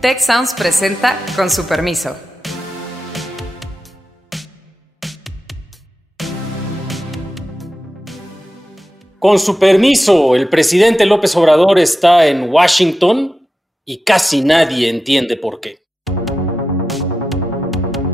Tech Sounds presenta con su permiso. Con su permiso, el presidente López Obrador está en Washington y casi nadie entiende por qué.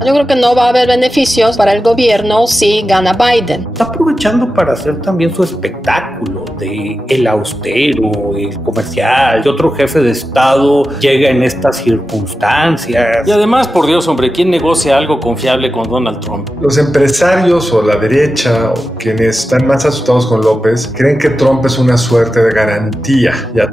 Yo creo que no va a haber beneficios para el gobierno si gana Biden. Está aprovechando para hacer también su espectáculo de el austero, el comercial, que otro jefe de Estado llega en estas circunstancias. Y además, por Dios, hombre, ¿quién negocia algo confiable con Donald Trump? Los empresarios o la derecha o quienes están más asustados con López creen que Trump es una suerte de garantía y a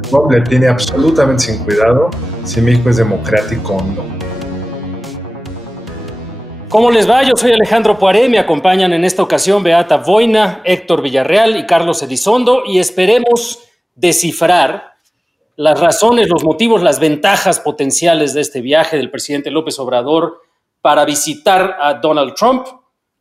Trump le tiene absolutamente sin cuidado si México es democrático o no. ¿Cómo les va? Yo soy Alejandro Poiré, me acompañan en esta ocasión Beata Boina, Héctor Villarreal y Carlos Edizondo y esperemos descifrar las razones, los motivos, las ventajas potenciales de este viaje del presidente López Obrador para visitar a Donald Trump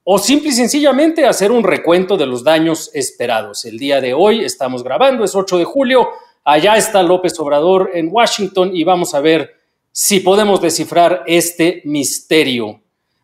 o simple y sencillamente hacer un recuento de los daños esperados. El día de hoy estamos grabando, es 8 de julio, allá está López Obrador en Washington y vamos a ver si podemos descifrar este misterio.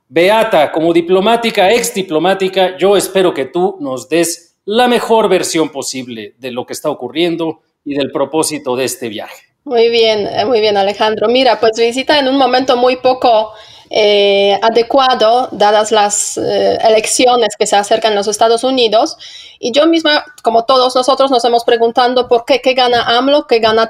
Beata, como diplomática, ex diplomática, yo espero que tú nos des la mejor versión posible de lo que está ocurriendo y del propósito de este viaje. Muy bien, eh, muy bien Alejandro. Mira, pues visita en un momento muy poco eh, adecuado, dadas las eh, elecciones que se acercan en los Estados Unidos. Y yo misma, como todos nosotros, nos hemos preguntando por qué, qué gana AMLO, qué gana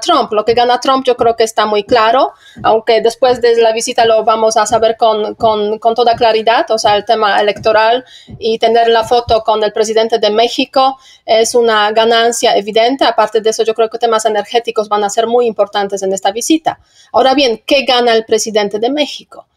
Trump. Lo que gana Trump yo creo que está muy claro, aunque después de la visita lo vamos a saber con, con, con toda claridad, o sea, el tema electoral y tener la foto con el presidente de México es una ganancia evidente. Aparte de eso, yo creo que temas energéticos van a ser muy importantes en esta visita. Ahora bien, ¿qué gana el presidente de México?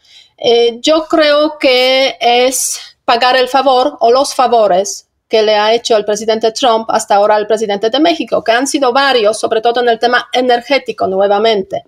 Eh, yo creo que es pagar el favor o los favores que le ha hecho el presidente Trump hasta ahora al presidente de México, que han sido varios, sobre todo en el tema energético nuevamente.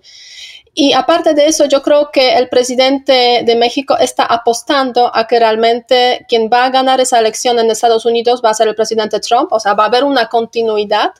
Y aparte de eso, yo creo que el presidente de México está apostando a que realmente quien va a ganar esa elección en Estados Unidos va a ser el presidente Trump, o sea, va a haber una continuidad.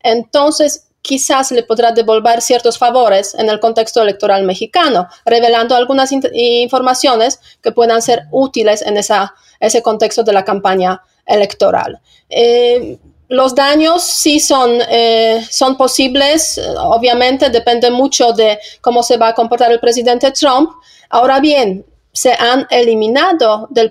Entonces, quizás le podrá devolver ciertos favores en el contexto electoral mexicano, revelando algunas informaciones que puedan ser útiles en ese contexto de la campaña electoral. Eh, los daños sí son, eh, son posibles, obviamente depende mucho de cómo se va a comportar el presidente Trump. Ahora bien, se han eliminado del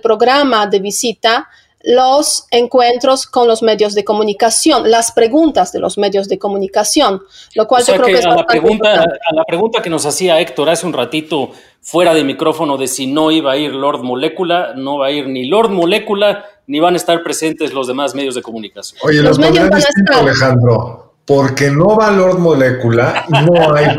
programa de visita los encuentros con los medios de comunicación, las preguntas de los medios de comunicación, lo cual yo creo que, es a la pregunta a la pregunta que nos hacía Héctor hace un ratito fuera de micrófono de si no iba a ir Lord Molécula, no va a ir ni Lord Molécula ni van a estar presentes los demás medios de comunicación. Oye, los medios van a estar. Alejandro, porque no va Lord Molécula, no hay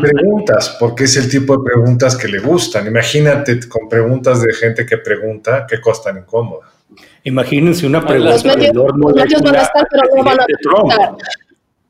preguntas, porque es el tipo de preguntas que le gustan. Imagínate con preguntas de gente que pregunta que costan incómodas. Imagínense una pregunta de Lord Molecula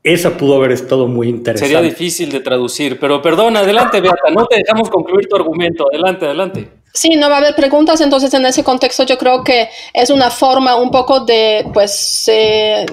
Esa pudo haber estado muy interesante. Sería difícil de traducir, pero perdón, adelante, Beata, no te dejamos concluir tu argumento. Adelante, adelante. Sí, no va a haber preguntas, entonces en ese contexto yo creo que es una forma un poco de pues eh,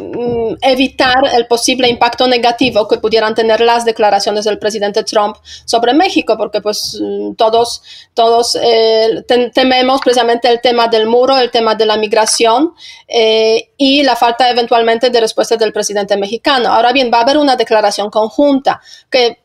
evitar el posible impacto negativo que pudieran tener las declaraciones del presidente Trump sobre México, porque pues mm, todos, todos eh, tememos precisamente el tema del muro, el tema de la migración eh, y la falta eventualmente de respuesta del presidente mexicano. Ahora bien, va a haber una declaración conjunta que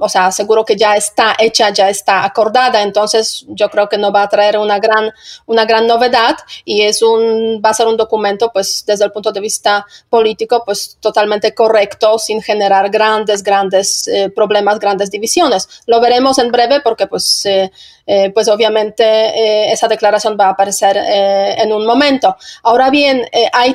o sea, seguro que ya está hecha, ya está acordada, entonces yo creo que no va a traer una gran, una gran novedad y es un, va a ser un documento, pues, desde el punto de vista político, pues, totalmente correcto, sin generar grandes, grandes eh, problemas, grandes divisiones. Lo veremos en breve porque, pues, eh, eh, pues obviamente esa declaración va a aparecer en un momento. Ahora bien, hay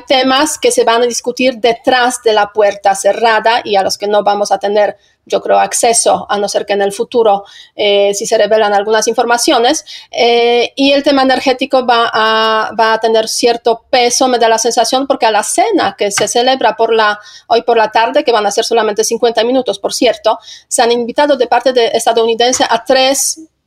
temas que se van a discutir detrás de la puerta cerrada y a los que no vamos a tener yo creo, acceso, a no ser que en el futuro, eh, si se revelan algunas informaciones. Eh, y el tema energético va a, va a tener cierto peso, me da la sensación, porque a la cena que se celebra por la, hoy por la tarde, que van a ser solamente 50 minutos, por cierto, se han invitado de parte de estadounidense a tres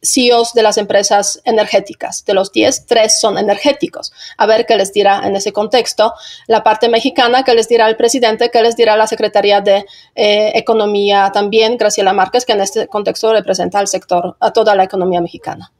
CEOs de las empresas energéticas. De los 10, 3 son energéticos. A ver qué les dirá en ese contexto la parte mexicana, qué les dirá el presidente, qué les dirá la Secretaría de eh, Economía también, Graciela Márquez, que en este contexto representa al sector, a toda la economía mexicana.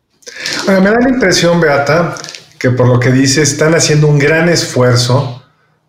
Me da la impresión, Beata, que por lo que dice, están haciendo un gran esfuerzo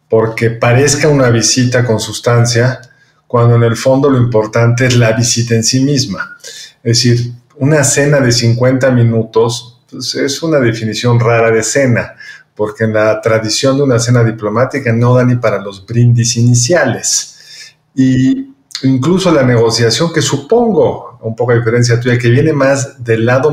porque parezca una visita con sustancia, cuando en el fondo lo importante es la visita en sí misma. Es decir, una cena de 50 minutos pues, es una definición rara de cena, porque en la tradición de una cena diplomática no da ni para los brindis iniciales. Y incluso la negociación, que supongo, un poco a diferencia tuya, que viene más del lado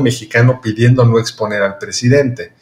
mexicano pidiendo no exponer al presidente,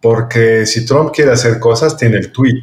porque si Trump quiere hacer cosas, tiene el tweet,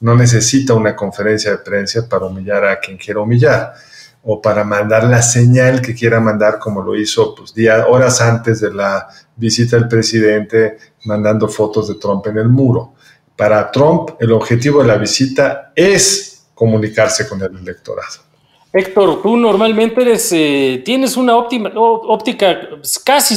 no necesita una conferencia de prensa para humillar a quien quiera humillar o para mandar la señal que quiera mandar, como lo hizo pues, días, horas antes de la visita del presidente, mandando fotos de Trump en el muro. Para Trump, el objetivo de la visita es comunicarse con el electorado. Héctor, tú normalmente eres, eh, tienes una óptica pues, casi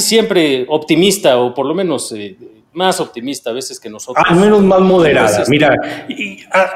siempre optimista, o por lo menos eh, más optimista a veces que nosotros. Al menos más moderada. Mira,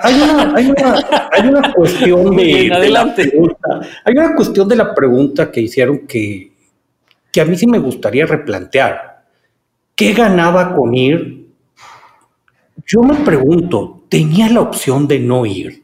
hay, una, cuestión de, adelante. hay una cuestión de la pregunta que hicieron que, que a mí sí me gustaría replantear. ¿Qué ganaba con ir? Yo me pregunto, ¿tenía la opción de no ir?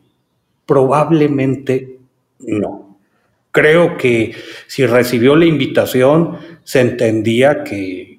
Probablemente no. Creo que si recibió la invitación, se entendía que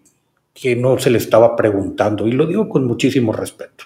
que no se le estaba preguntando, y lo digo con muchísimo respeto.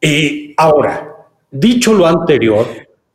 Y ahora, dicho lo anterior,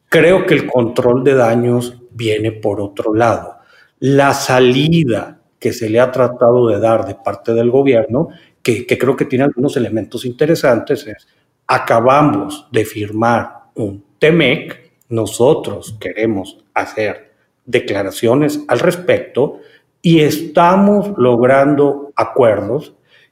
creo que el control de daños viene por otro lado. La salida que se le ha tratado de dar de parte del gobierno, que, creo que tiene algunos elementos interesantes, es, acabamos de firmar un TEMEC, nosotros queremos hacer declaraciones al respecto, y estamos logrando acuerdos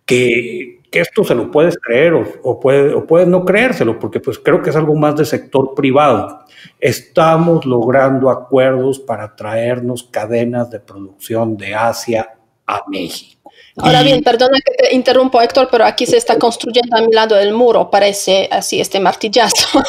que, esto se lo puedes creer o, o, puede, o puedes no creérselo, porque pues creo que es algo más de sector privado. Estamos logrando acuerdos para traernos cadenas de producción de Asia a México. Ahora bien, perdona que te interrumpo, Héctor, pero aquí se está construyendo a mi lado del muro, parece así este martillazo.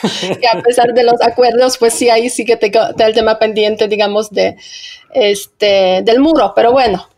que a pesar de los acuerdos, pues sí, ahí sí que te, te el tema pendiente, digamos, de, este, del muro, pero bueno.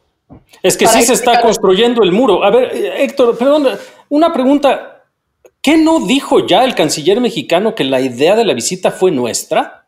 Es que sí se está construyendo el muro. A ver, Héctor, perdón, una pregunta. ¿Qué no dijo ya el canciller mexicano que la idea de la visita fue nuestra?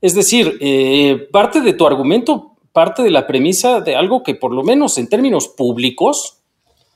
Es decir, eh, parte de tu argumento parte de la premisa de algo que por lo menos en términos públicos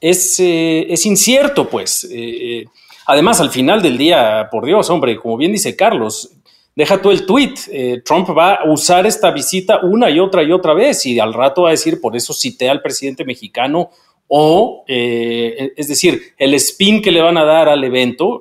es, eh, es incierto, pues. Eh, además, al final del día, por Dios, hombre, como bien dice Carlos, deja tú el tweet, Trump va a usar esta visita una y otra y otra vez y al rato va a decir, por eso cité al presidente mexicano o, es decir, el spin que le van a dar al evento,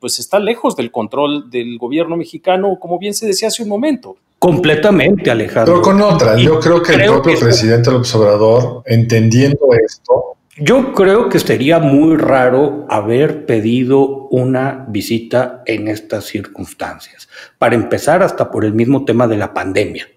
pues está lejos del control del gobierno mexicano, como bien se decía hace un momento. Completamente, Alejandro. Pero con otra, yo creo que el propio presidente del observador, entendiendo esto. Yo creo que sería muy raro haber pedido una visita en estas circunstancias. Para empezar, hasta por el mismo tema de la pandemia.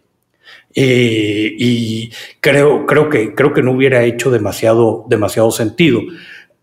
Eh, y creo, creo, que, creo que no hubiera hecho demasiado, demasiado sentido.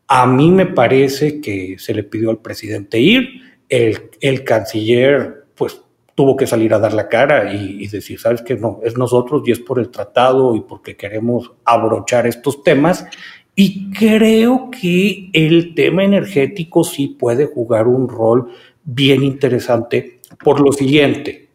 A mí me parece que se le pidió al presidente ir, el, el canciller, pues tuvo que salir a dar la cara y, decir, sabes que no, es nosotros y es por el tratado y porque queremos abrochar estos temas. Y creo que el tema energético sí puede jugar un rol bien interesante por lo siguiente.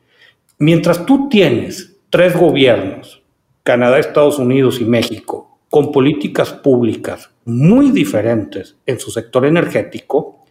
Mientras tú tienes tres gobiernos, Canadá, Estados Unidos y México, con políticas públicas muy diferentes en su sector energético,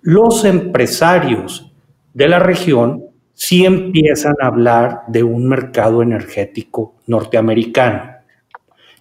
los empresarios de la región sí empiezan a hablar de un mercado energético norteamericano.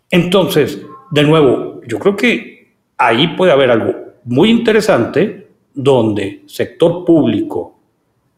Entonces, de nuevo, yo creo que ahí puede haber algo muy interesante donde sector público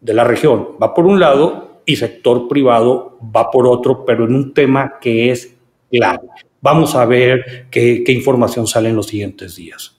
de la región va por un lado y sector privado va por otro, pero en un tema que es clave. Vamos a ver qué, qué información sale en los siguientes días.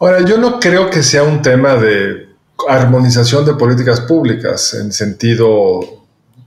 Ahora, yo no creo que sea un tema de armonización de políticas públicas en sentido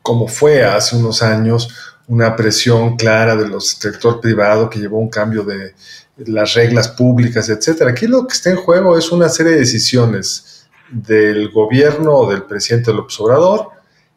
como fue hace unos años una presión clara de los sector privado que llevó un cambio de las reglas públicas, etcétera. Aquí lo que está en juego es una serie de decisiones del gobierno o del presidente López Obrador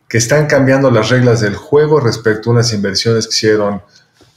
que están cambiando las reglas del juego respecto a unas inversiones que hicieron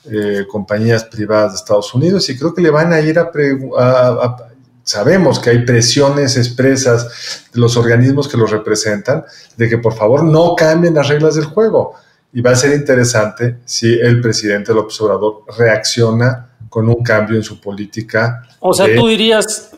eh, compañías privadas de Estados Unidos y creo que le van a ir a, a, sabemos que hay presiones expresas de los organismos que los representan de que por favor no cambien las reglas del juego. Y va a ser interesante si el presidente López Obrador reacciona con un cambio en su política. O sea, tú dirías,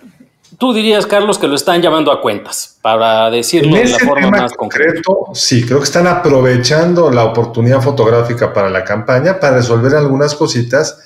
tú dirías, Carlos, que lo están llamando a cuentas, para decirlo de la forma más concreta. Sí, creo que están aprovechando la oportunidad fotográfica para la campaña para resolver algunas cositas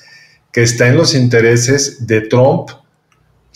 que está en los intereses de Trump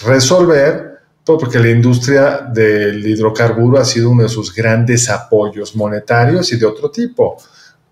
resolver, porque la industria del hidrocarburo ha sido uno de sus grandes apoyos monetarios y de otro tipo,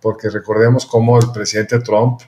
porque recordemos cómo el presidente Trump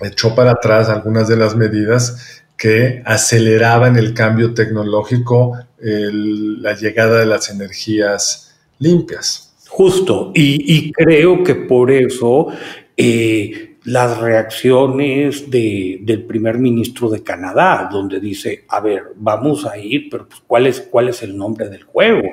echó para atrás algunas de las medidas que aceleraban el cambio tecnológico, la llegada de las energías limpias. Justo, y, creo que por eso eh, las reacciones del primer ministro de Canadá, donde dice, a ver, vamos a ir, pero pues, ¿cuál, es, ¿cuál es el nombre del juego?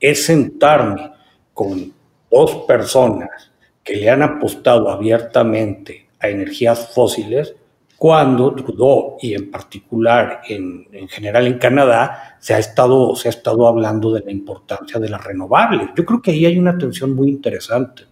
Es sentarme con dos personas que le han apostado abiertamente a energías fósiles, cuando Trudeau y en particular en, en, general en Canadá se ha, estado, se ha estado hablando de la importancia de las renovables. Yo creo que ahí hay una tensión muy interesante.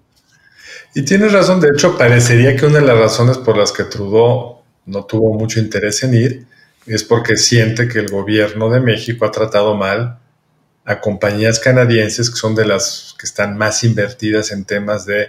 Y tienes razón, de hecho parecería que una de las razones por las que Trudeau no tuvo mucho interés en ir es porque siente que el gobierno de México ha tratado mal a compañías canadienses que son de las que están más invertidas en temas de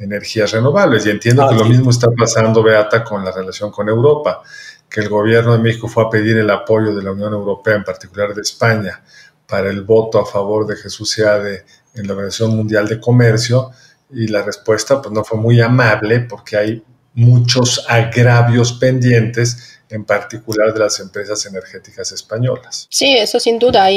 energías renovables. Y entiendo que lo mismo está pasando, Beata, con la relación con Europa, que el gobierno de México fue a pedir el apoyo de la Unión Europea, en particular de España, para el voto a favor de Jesús Seade en la Organización Mundial de Comercio, y la respuesta pues, no fue muy amable porque hay muchos agravios pendientes en particular de las empresas energéticas españolas. Sí, eso sin duda. Y,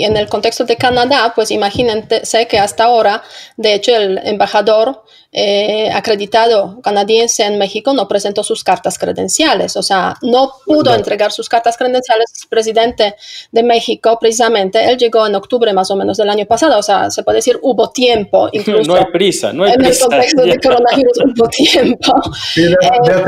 y, en el contexto de Canadá, pues imagínense que hasta ahora, de hecho, el embajador eh, acreditado canadiense en México no presentó sus cartas credenciales, o sea, no pudo entregar sus cartas credenciales al presidente de México, precisamente, él llegó en octubre más o menos del año pasado, o sea, se puede decir hubo tiempo, incluso. No hay prisa, no hay en prisa. En el contexto de coronavirus hubo tiempo. Eh,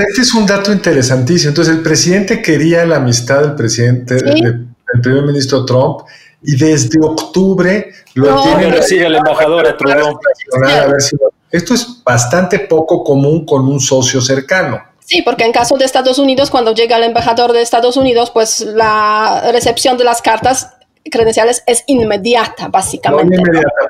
este es un dato interesantísimo. Entonces, el presidente quería la amistad del presidente, del primer ministro Trump, y desde octubre lo no, tiene. sigue el embajador a Trudeau. A ver si lo esto es bastante poco común con un socio cercano. Sí, porque en caso de Estados Unidos, cuando llega el embajador de Estados Unidos, pues la recepción de las cartas credenciales es inmediata, básicamente. No inmediata,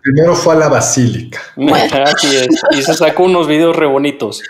primero fue a la basílica. Así es, y se sacó unos videos re bonitos.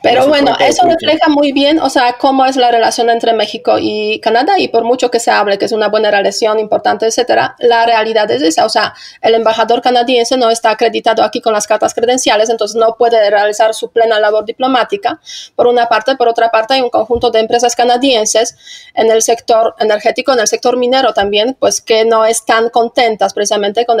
Pero bueno, eso refleja muy bien, o sea, cómo es la relación entre México y Canadá, y por mucho que se hable que es una buena relación importante, etcétera, la realidad es esa, o sea, el embajador canadiense no está acreditado aquí con las cartas credenciales, entonces no puede realizar su plena labor diplomática, por una parte, por otra parte, hay un conjunto de empresas canadienses en el sector energético, en el sector minero también, pues que no están contentas precisamente con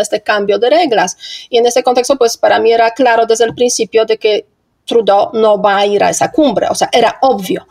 este cambio de reglas. Y en este contexto, pues para mí era claro desde el principio de que Trudeau no va a ir a esa cumbre, o sea, era obvio.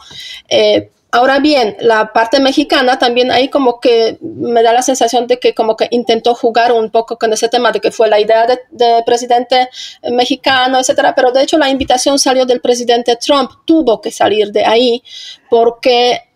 Eh, ahora bien, la parte mexicana también ahí como que me da la sensación de que como que intentó jugar un poco con ese tema de que fue la idea de, de presidente mexicano, etcétera, pero de hecho la invitación salió del presidente Trump, tuvo que salir de ahí porque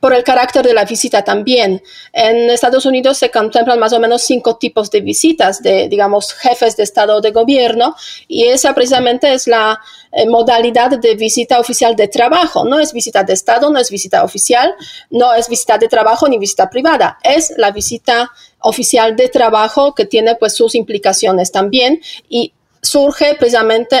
por el carácter de la visita también. En Estados Unidos se contemplan más o menos cinco tipos de visitas de, digamos, jefes de Estado o de gobierno y esa precisamente es la eh, modalidad de visita oficial de trabajo. No es visita de Estado, no es visita oficial, no es visita de trabajo ni visita privada. Es la visita oficial de trabajo que tiene pues sus implicaciones también y surge precisamente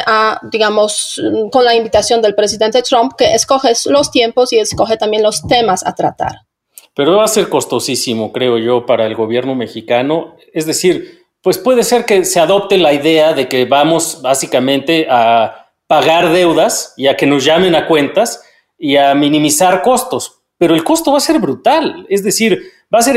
a, digamos, con la invitación del presidente Trump, que escoge los tiempos y escoge también los temas a tratar. Pero va a ser costosísimo, creo yo, para el gobierno mexicano. Es decir, pues puede ser que se adopte la idea de que vamos básicamente a pagar deudas y a que nos llamen a cuentas y a minimizar costos. Pero el costo va a ser brutal. Es decir, va a ser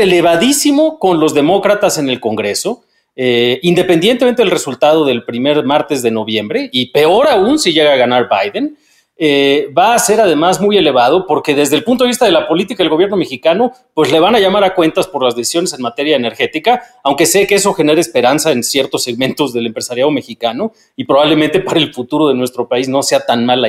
elevadísimo con los demócratas en el Congreso eh, independientemente del resultado del primer martes de noviembre, y peor aún si llega a ganar Biden, eh, va a ser además muy elevado porque desde el punto de vista de la política del gobierno mexicano, pues le van a llamar a cuentas por las decisiones en materia energética, aunque sé que eso genera esperanza en ciertos segmentos del empresariado mexicano y probablemente para el futuro de nuestro país no sea tan mala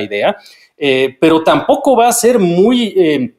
idea, eh, pero tampoco va a ser muy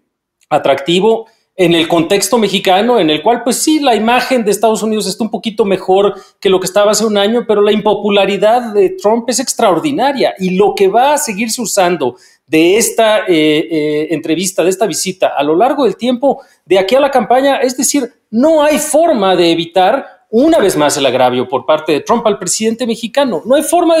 atractivo en el contexto mexicano, en el cual, pues sí, la imagen de Estados Unidos está un poquito mejor que lo que estaba hace un año, pero la impopularidad de Trump es extraordinaria y lo que va a seguirse usando de esta eh, eh, entrevista, de esta visita a lo largo del tiempo, de aquí a la campaña, es decir, no hay forma de evitar una vez más el agravio por parte de Trump al presidente mexicano, no hay forma de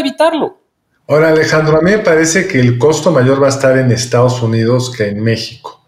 evitarlo. Ahora, Alejandro, a mí me parece que el costo mayor va a estar en Estados Unidos que en México.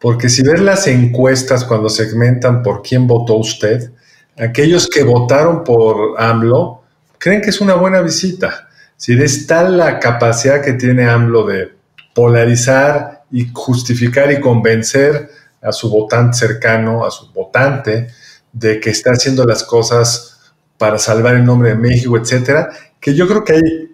Porque si ves las encuestas cuando segmentan por quién votó usted, aquellos que votaron por AMLO creen que es una buena visita. Si es tal la capacidad que tiene AMLO de polarizar y justificar y convencer a su votante cercano, a su votante, de que está haciendo las cosas para salvar el nombre de México, etcétera, que yo creo que ahí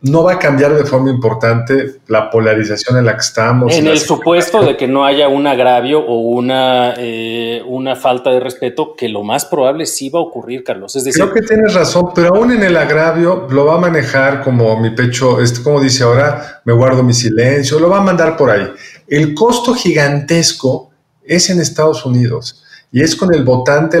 no va a cambiar de forma importante la polarización en la que estamos. En el supuesto de que no haya un agravio o una, eh, una falta de respeto, que lo más probable sí va a ocurrir, Carlos. Es decir, creo que tienes razón, pero aún en el agravio lo va a manejar como mi pecho, este, como dice ahora, me guardo mi silencio, lo va a mandar por ahí. El costo gigantesco es en Estados Unidos y es con el votante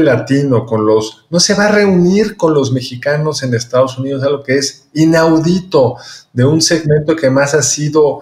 latino, con los, no se va a reunir con los mexicanos en Estados Unidos, algo que es inaudito de un segmento que más ha sido,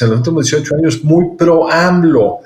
en los últimos 18 años, muy pro AMLO,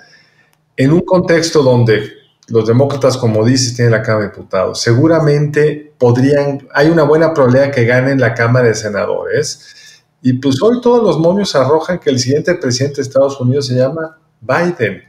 en un contexto donde los demócratas, como dices, tienen la Cámara de Diputados. Seguramente podrían, hay una buena probabilidad que ganen la Cámara de Senadores. Y pues hoy todos los momios arrojan que el siguiente presidente de Estados Unidos se llama Biden.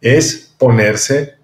Es ponerse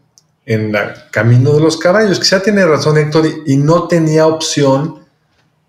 en el camino de los caballos. Quizá tiene razón Héctor y, no tenía opción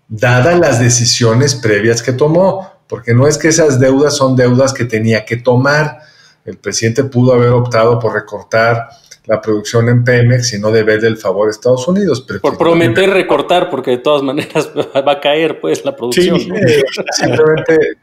dadas las decisiones previas que tomó, porque no es que esas deudas son deudas que tenía que tomar. El presidente pudo haber optado por recortar la producción en Pemex y no deber del favor a Estados Unidos. por prometer recortar, porque de todas maneras va a caer pues la producción. Sí, simplemente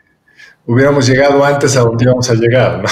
hubiéramos llegado antes a donde íbamos a llegar. ¿no?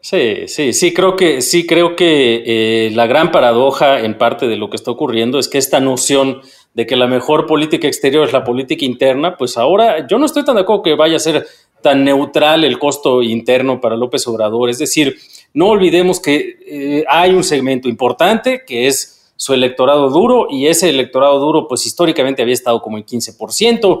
Sí, sí, sí, creo que, sí, creo que eh, la gran paradoja en parte de lo que está ocurriendo es que esta noción de que la mejor política exterior es la política interna, pues ahora yo no estoy tan de acuerdo que vaya a ser tan neutral el costo interno para López Obrador. Es decir, no olvidemos que eh, hay un segmento importante que es su electorado duro y ese electorado duro pues históricamente había estado como en 15%,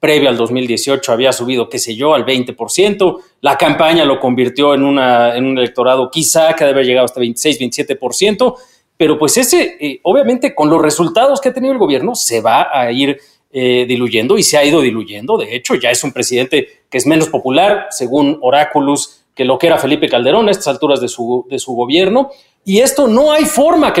previo al 2018 había subido, qué sé yo, al 20%, la campaña lo convirtió en, un electorado quizá que debe haber llegado hasta 26, 27%, pero pues ese, eh, obviamente con los resultados que ha tenido el gobierno, se va a ir eh, diluyendo y se ha ido diluyendo, de hecho ya es un presidente que es menos popular, según Oráculos, que lo que era Felipe Calderón a estas alturas de su, de su gobierno, y esto no hay forma que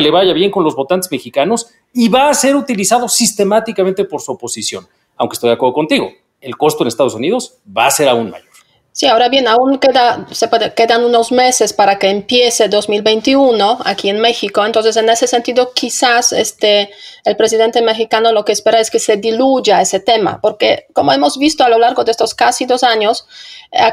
le vaya bien con los votantes mexicanos y va a ser utilizado sistemáticamente por su oposición. Aunque estoy de acuerdo contigo, el costo en Estados Unidos va a ser aún mayor. Sí, ahora bien, aún queda, se quedan unos meses para que empiece 2021 aquí en México. Entonces, en ese sentido, quizás este, el presidente mexicano lo que espera es que se diluya ese tema, porque como hemos visto a lo largo de estos casi dos años, a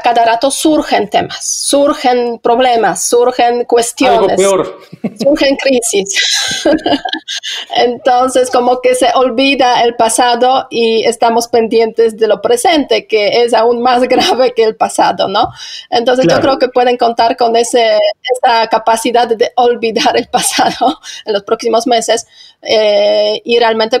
cada rato surgen temas, surgen problemas, surgen cuestiones, surgen crisis. Entonces, como que se olvida el pasado y estamos pendientes de lo presente, que es aún más grave que el pasado, ¿no? Entonces, yo creo que pueden contar con ese, esa capacidad de olvidar el pasado en los próximos meses eh, y realmente,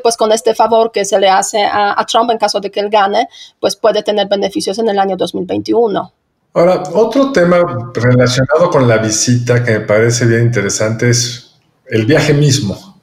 pues, con este favor que se le hace a, a Trump en caso de que él gane, pues puede tener beneficios en el año 2021. Ahora, otro tema relacionado con la visita que me parece bien interesante es el viaje mismo.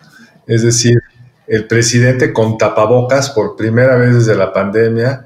Es decir, el presidente con tapabocas por primera vez desde la pandemia,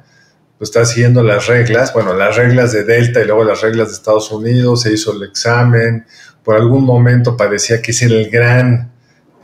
pues está siguiendo las reglas, bueno, las reglas de Delta y luego las reglas de Estados Unidos, se hizo el examen, por algún momento parecía que ese era el gran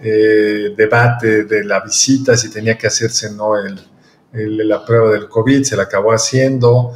eh, debate de la visita, si tenía que hacerse no el, la prueba del COVID, se la acabó haciendo.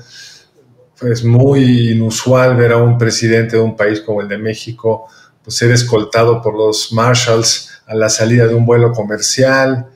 Es muy inusual ver a un presidente de un país como el de México pues, ser escoltado por los marshals a la salida de un vuelo comercial,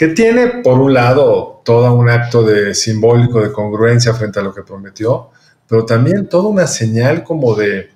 que tiene, por un lado, todo un acto de simbólico de congruencia frente a lo que prometió, pero también toda una señal como de,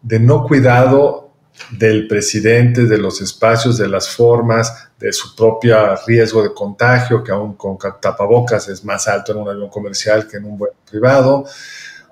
de no cuidado del presidente, de los espacios, de las formas, de su propio riesgo de contagio, que aún con tapabocas es más alto en un avión comercial que en un vuelo privado.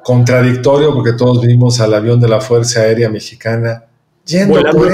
Contradictorio porque todos vimos al avión de la Fuerza Aérea Mexicana yendo por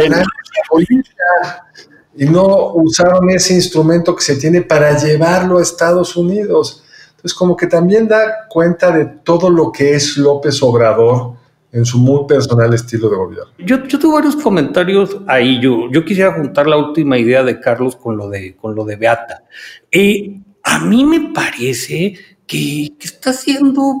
y no usaron ese instrumento que se tiene para llevarlo a Estados Unidos. Entonces, como que también da cuenta de todo lo que es López Obrador en su muy personal estilo de gobierno. Yo, yo tuve varios comentarios ahí. Yo, yo quisiera juntar la última idea de Carlos con lo de, con lo de Beata. Eh, a mí me parece que, que está siendo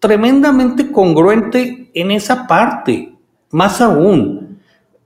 tremendamente congruente en esa parte. Más aún,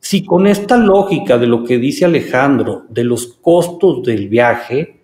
si con esta lógica de lo que dice Alejandro, de los costos del viaje,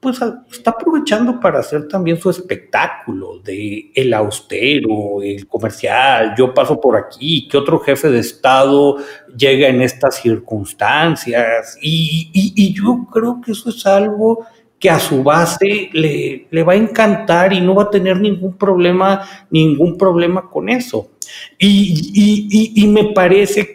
pues está aprovechando para hacer también su espectáculo de el austero, el comercial, yo paso por aquí, que otro jefe de Estado llega en estas circunstancias. Y, yo creo que eso es algo que a su base le, le, va a encantar y no va a tener ningún problema, ningún problema con eso. Y, y me parece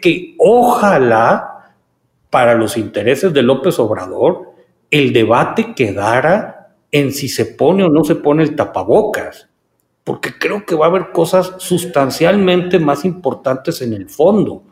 que ojalá para los intereses de López Obrador, el debate quedara en si se pone o no se pone el tapabocas, porque creo que va a haber cosas sustancialmente más importantes en el fondo.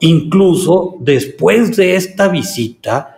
Incluso después de esta visita,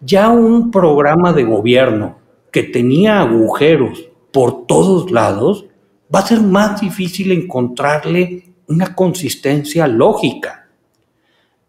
ya un programa de gobierno que tenía agujeros por todos lados, va a ser más difícil encontrarle una consistencia lógica.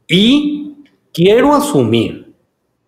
Y quiero asumir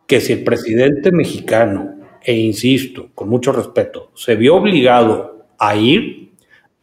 que si el presidente mexicano, e insisto, con mucho respeto, se vio obligado a ir,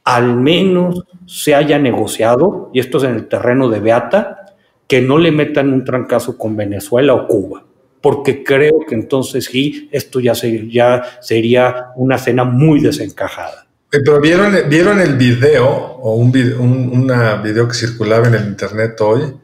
al menos se haya negociado, y esto es en el terreno de Beata, que no le metan un trancazo con Venezuela o Cuba, porque creo que entonces sí, esto ya, ya sería una cena muy desencajada. Pero vieron, vieron el video o un, un una video que circulaba en el internet hoy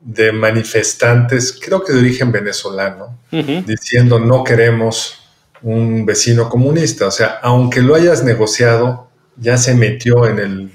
de manifestantes, creo que de origen venezolano, diciendo no queremos un vecino comunista. O sea, aunque lo hayas negociado, ya se metió en el,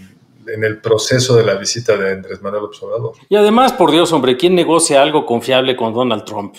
en el proceso de la visita de Andrés Manuel Observador. Y además, por Dios, hombre, ¿quién negocia algo confiable con Donald Trump?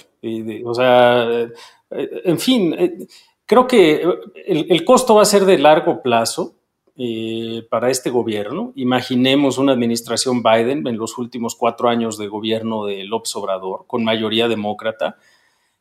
O sea, eh, en fin, eh, creo que el, el costo va a ser de largo plazo eh, para este gobierno. Imaginemos una administración Biden en los últimos cuatro años de gobierno de López Obrador, con mayoría demócrata.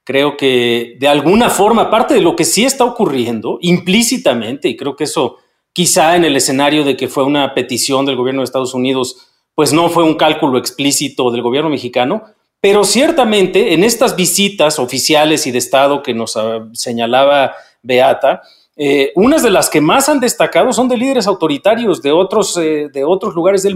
Creo que de alguna forma, parte de lo que sí está ocurriendo implícitamente, y creo que eso quizá en el escenario de que fue una petición del gobierno de Estados Unidos, pues no fue un cálculo explícito del gobierno mexicano, pero ciertamente en estas visitas oficiales y de Estado que nos ah, señalaba Beata, eh, unas de las que más han destacado son de líderes autoritarios de otros, eh, de otros lugares del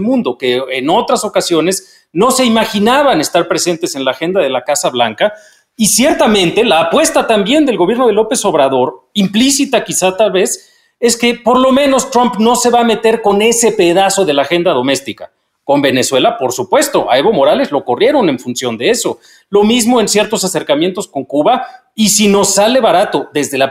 mundo, que en otras ocasiones no se imaginaban estar presentes en la agenda de la Casa Blanca. Y ciertamente la apuesta también del gobierno de López Obrador, implícita quizá tal vez, es que por lo menos Trump no se va a meter con ese pedazo de la agenda doméstica. Con Venezuela, por supuesto, a Evo Morales lo corrieron en función de eso. Lo mismo en ciertos acercamientos con Cuba. Y si nos sale barato desde la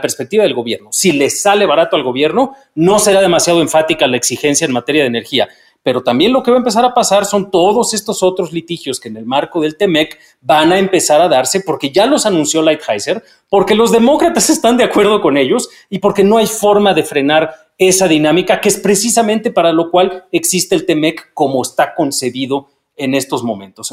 perspectiva del gobierno, si le sale barato al gobierno, no será demasiado enfática la exigencia en materia de energía. Pero también lo que va a empezar a pasar son todos estos otros litigios que en el marco del TEMEC van a empezar a darse porque ya los anunció Lighthizer, porque los demócratas están de acuerdo con ellos y porque no hay forma de frenar esa dinámica que es precisamente para lo cual existe el TEMEC como está concebido en estos momentos.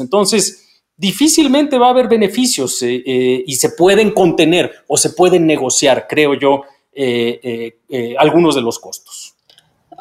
Entonces, difícilmente va a haber beneficios eh, eh, y se pueden contener o se pueden negociar, creo yo, eh, algunos de los costos.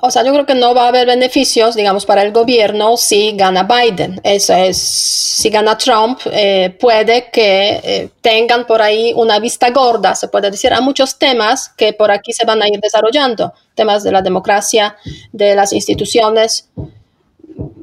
O sea, yo creo que no va a haber beneficios, digamos, para el gobierno si gana Biden. Eso es, si gana Trump, eh, puede que eh, tengan por ahí una vista gorda, se puede decir, a muchos temas que por aquí se van a ir desarrollando, temas de la democracia, de las instituciones.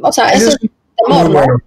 O sea, eso, es temor, bueno,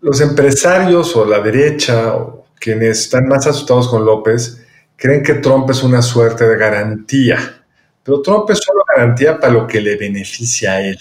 los empresarios o la derecha, o quienes están más asustados con López, creen que Trump es una suerte de garantía pero Trump es solo garantía para lo que le beneficia a él.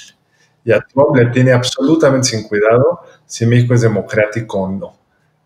Y a Trump le tiene absolutamente sin cuidado si México es democrático o no.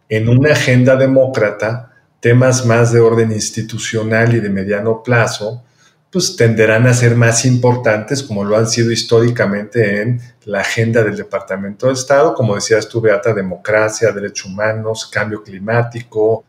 En una agenda demócrata, temas más de orden institucional y de mediano plazo, pues tenderán a ser más importantes como lo han sido históricamente en la agenda del Departamento de Estado, como decías tú, Beata, democracia, derechos humanos, cambio climático,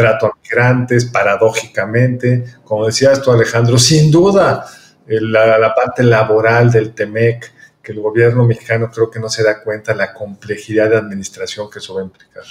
trato a migrantes, paradójicamente, como decías tú, Alejandro, sin duda la, la parte laboral del TEMEC, que el gobierno mexicano creo que no se da cuenta la complejidad de administración que eso va a implicar.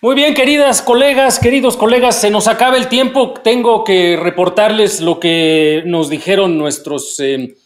Muy bien, queridas colegas, queridos colegas, se nos acaba el tiempo. Tengo que reportarles lo que nos dijeron nuestros, eh,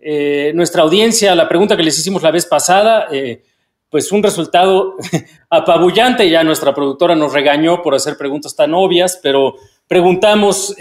eh, nuestra audiencia, la pregunta que les hicimos la vez pasada. Eh, pues un resultado apabullante. Ya nuestra productora nos regañó por hacer preguntas tan obvias, pero preguntamos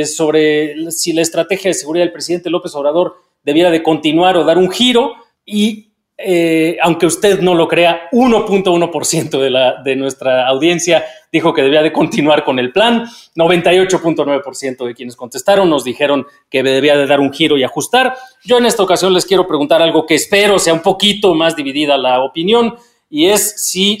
sobre si la estrategia de seguridad del presidente López Obrador debiera de continuar o dar un giro y eh, aunque usted no lo crea, 1.1% de, de nuestra audiencia dijo que debía de continuar con el plan, 98.9% de quienes contestaron nos dijeron que debía de dar un giro y ajustar. Yo en esta ocasión les quiero preguntar algo que espero sea un poquito más dividida la opinión y es si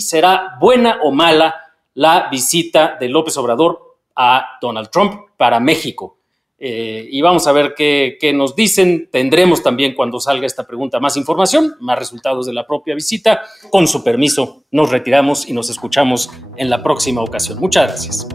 será buena o mala la visita de López Obrador a Donald Trump para México. Eh, y vamos a ver qué, nos dicen. Tendremos también cuando salga esta pregunta más información, más resultados de la propia visita. Con su permiso, nos retiramos y nos escuchamos en la próxima ocasión. Muchas gracias.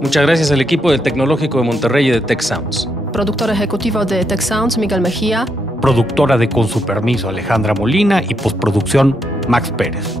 Muchas gracias al equipo del Tecnológico de Monterrey y de Tech Sounds. Productor ejecutivo de Tech Sounds, Miguel Mejía. Productora de Con su permiso, Alejandra Molina y postproducción, Max Pérez.